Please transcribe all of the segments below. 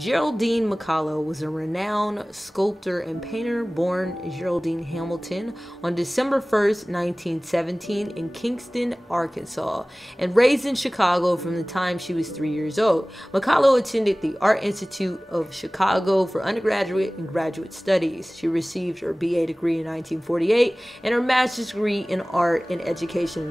Geraldine McCullough was a renowned sculptor and painter born Geraldine Hamilton on December 1st, 1917, in Kingston, Arkansas, and raised in Chicago from the time she was three years old. McCullough attended the Art Institute of Chicago for undergraduate and graduate studies. She received her BA degree in 1948 and her master's degree in art and education in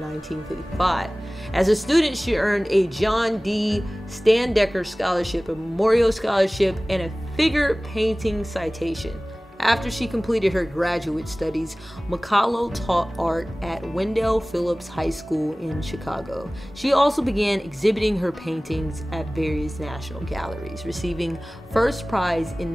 1955. As a student, she earned a John D. Standecker Scholarship, a Memorial Scholarship, and a figure painting citation. After she completed her graduate studies, McCullough taught art at Wendell Phillips High School in Chicago. She also began exhibiting her paintings at various national galleries, receiving first prize in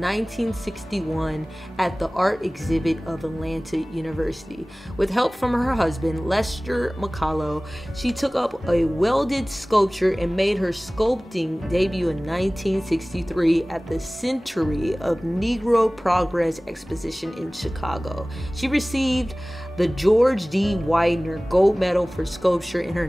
1961 at the art exhibit of Atlanta University. With help from her husband, Lester McCullough, she took up a welded sculpture and made her sculpting debut in 1963 at the Century of Negro Progress Exposition in Chicago. She received the George D. Widener Gold Medal for Sculpture in her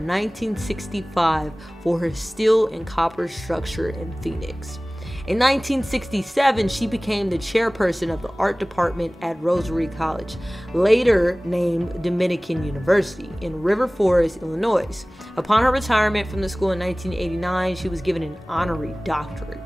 1965 for her steel and copper structure in Phoenix. In 1967, she became the chairperson of the art department at Rosary College, later named Dominican University, in River Forest, Illinois. Upon her retirement from the school in 1989, she was given an honorary doctorate.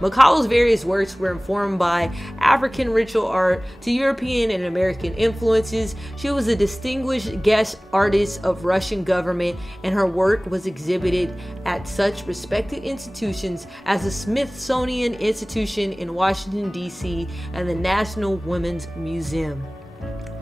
McCullough's various works were informed by African ritual art to European and American influences. She was a distinguished guest artist of Russian government, and her work was exhibited at such respected institutions as the Smithsonian Institution in Washington, D.C., and the National Women's Museum.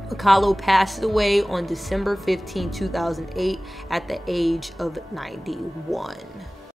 McCullough passed away on December 15, 2008, at the age of 91.